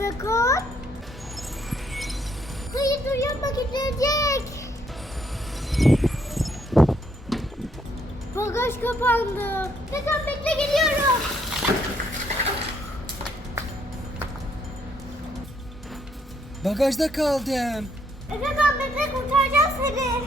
Efekan? Hayır dur yapma gidecek. Bagaj kapandı. Efekan bekle geliyorum. Bagajda kaldım. Efekan bekle kurtaracağım seni.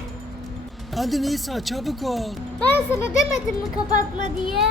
Hadi Nisa çabuk ol. Ben sana demedim mi kapatma diye.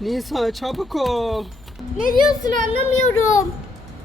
Nisa çabuk ol. Ne diyorsun anlamıyorum.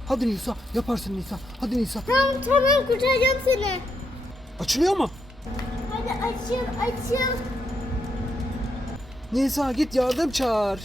Hadi Nisa yaparsın Nisa. Hadi Nisa. Tamam tamam kurtaracağım seni. Açılıyor mu? Hadi açıl açıl. Nisa git yardım çağır.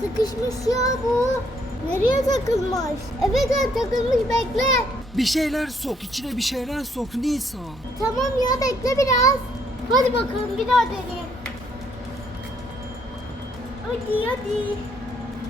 Sıkışmış ya bu. Nereye takılmış? Evet evet takılmış bekle. Bir şeyler sok içine bir şeyler sok Nisa. Tamam ya bekle biraz. Hadi bakalım bir daha deneyeyim. Hadi hadi.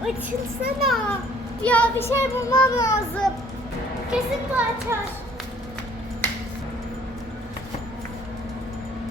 Açılsana. Ya bir şey bulmam lazım. Kesin bu açar.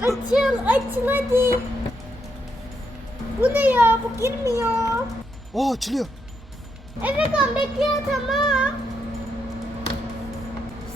Açıl açıl hadi. Bu ne ya bu girmiyor. Aa açılıyor. Evet kan bekle tamam.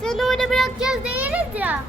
Seni orada bırakacağız değiliz ya.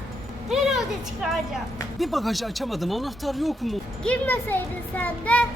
Herhalde çıkaracağım. Bir bagajı açamadım anahtar yok mu? Girmeseydin sen de.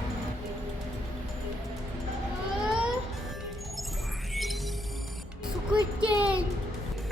Squid Game.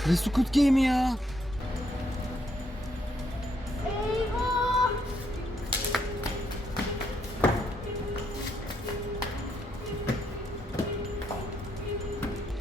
Ne Squid Game ya? Eyvah.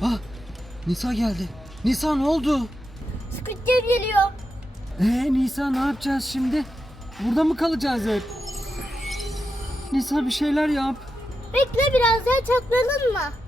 Ah Nisa geldi. Nisa ne oldu? Squid Game geliyor. Ee Nisa ne yapacağız şimdi? Burada mı kalacağız hep? Nisa bir şeyler yap. Bekle biraz daha çatlayalım mı?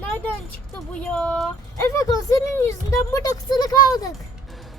Nereden çıktı bu ya? Efekan senin yüzünden burada kısılı kaldık.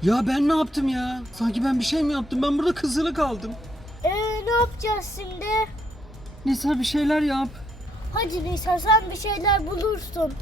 Ya ben ne yaptım ya? Sanki ben bir şey mi yaptım? Ben burada kızılı kaldım. Ee, ne yapacağız şimdi? Nisa bir şeyler yap. Hadi Nisa sen bir şeyler bulursun.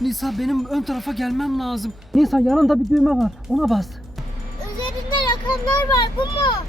Nisa benim ön tarafa gelmem lazım. Nisa yanında bir düğme var. Ona bas. Üzerinde rakamlar var bu mu?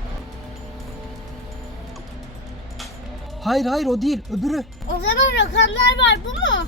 Hayır hayır o değil. Öbürü. O zaman rakamlar var bu mu?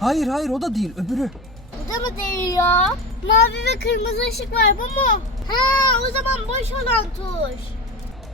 Hayır hayır o da değil. Öbürü. Bu da mı değil ya? Mavi ve kırmızı ışık var bu mu? Ha o zaman boş olan tuş.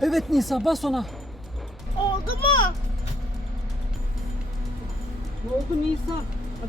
Evet Nisa bas ona. Oldu mu? Ne oldu Nisa?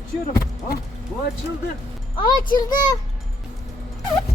Açıyorum. Ah bu açıldı. Aa açıldı.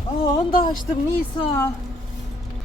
Aa onu da açtım Nisa.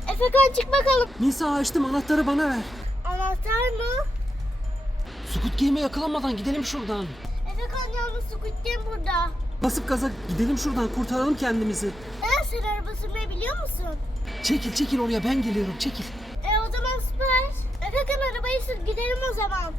Efekan çık bakalım. Nisa açtım anahtarı bana ver. Anahtar mı? Squid Game'e yakalanmadan gidelim şuradan. Efekan yalnız Squid burada. Basıp gaza gidelim şuradan kurtaralım kendimizi. Ee, sen araba sürmeyi biliyor musun? Çekil çekil oraya ben geliyorum çekil. E o zaman süper. Efekan arabayı sür gidelim o zaman.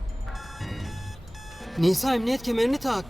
Nisa emniyet kemerini tak.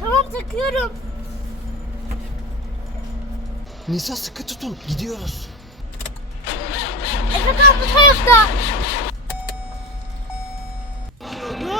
Tamam takıyorum. Nisa sıkı tutun gidiyoruz. Efekan bu tarafta.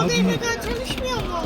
Hadi. Efekan çalışmıyor mu?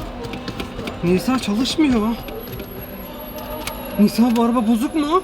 Nisa çalışmıyor. Nisa bu araba bozuk mu?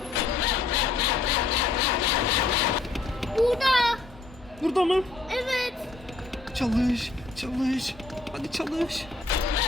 Burada. Burada mı? Evet. Çalış, çalış. Hadi çalış.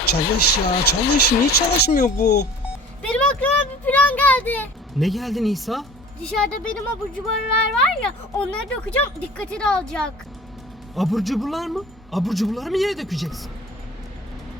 Çalış ya, çalış. Niye çalışmıyor bu? Benim aklıma bir plan geldi. Ne geldi Nisa? Dışarıda benim abur cuburlar var ya onları dökeceğim dikkatini alacak. Abur cuburlar mı? Abur cuburları mı yere dökeceksin?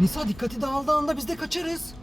Nisa dikkati dağıldığı anda biz de kaçarız.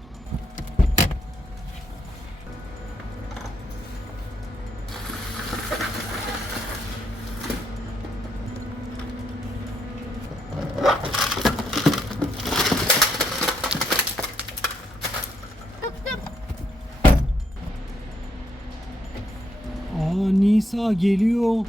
Aa Nisa geliyor.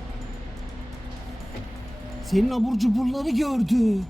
Senin abur cuburları gördü.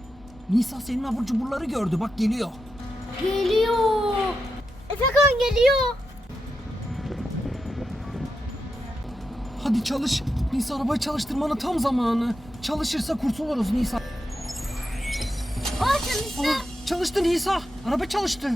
Nisa senin abur cuburları gördü. Bak geliyor. Geliyor. Efekan geliyor. Hadi çalış. Nisa arabayı çalıştırmanın tam zamanı. Çalışırsa kurtuluruz Nisa. Aa çalıştı. Aa, çalıştı Nisa. Araba çalıştı.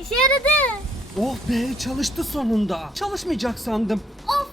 İşe yaradı. Oh be çalıştı sonunda. Çalışmayacak sandım. Efekan.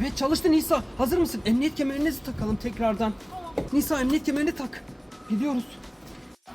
Evet çalıştı Nisa. Hazır mısın? Emniyet kemerinizi takalım tekrardan. Tamam. Nisa emniyet kemerini tak. Gidiyoruz.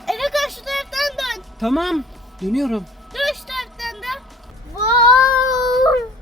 Eve karşı taraftan dön. Tamam. Dönüyorum. Dön şu taraftan da. Wow.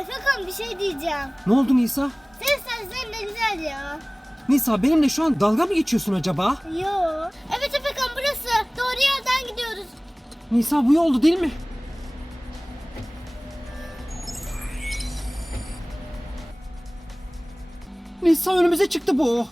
Efekan bir şey diyeceğim. Ne oldu Nisa? Senin saçların ne güzel ya. Nisa benimle şu an dalga mı geçiyorsun acaba? Yo. Evet Efekan burası. Doğru yerden gidiyoruz. Nisa bu yoldu değil mi? Nisa önümüze çıktı bu.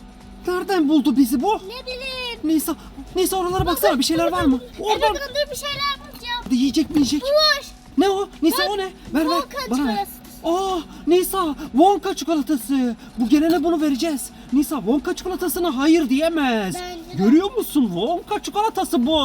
Nereden buldu bizi bu? Ne bileyim. Nisa, Nisa oralara baksana bir şeyler var mı? Oradan Efekan dur bir şeyler bulacağım. yiyecek mi yiyecek? Boş. Ne o? Nisa o ne? Ver ver bana ver. çikolatası. Aa Nisa Wonka çikolatası. Bu gelene bunu vereceğiz. Nisa Wonka çikolatasına hayır diyemez. Bence de. Görüyor musun? Wonka çikolatası bu.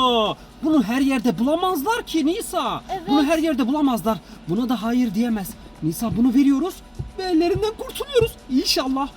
Bunu her yerde bulamazlar ki Nisa. Evet. Bunu her yerde bulamazlar. Buna da hayır diyemez. Nisa bunu veriyoruz ve ellerinden kurtuluyoruz. İnşallah.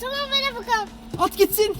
Tamam ver Efekan. At gitsin.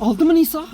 Aldı mı Nisa?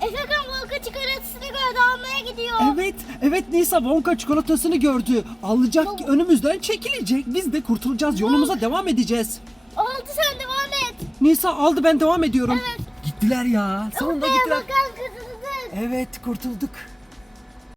Efekan Volka çikolatasını gördü almaya gidiyor. Evet, evet Nisa Wonka çikolatasını gördü. Alacak, önümüzden çekilecek. Biz de kurtulacağız, yolumuza devam edeceğiz. Oldu sen devam et. Nisa aldı, ben devam ediyorum. Evet. Gittiler ya, sonunda Oraya gittiler. bakan. Evet, kurtulduk.